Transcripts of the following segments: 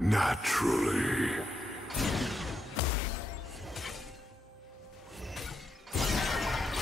Naturally.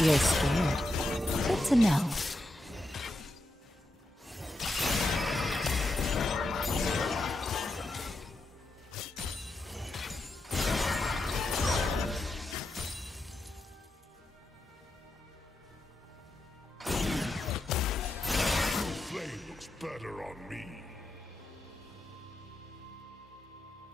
You're scared. Good to know.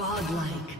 Godlike.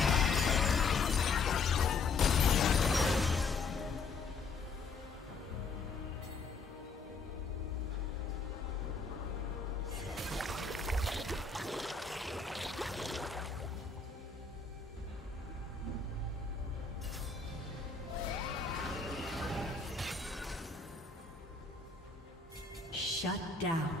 Shut down.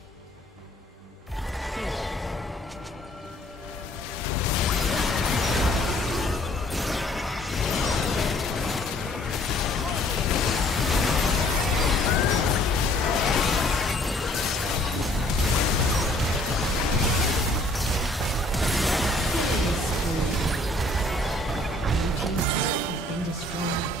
destroyed.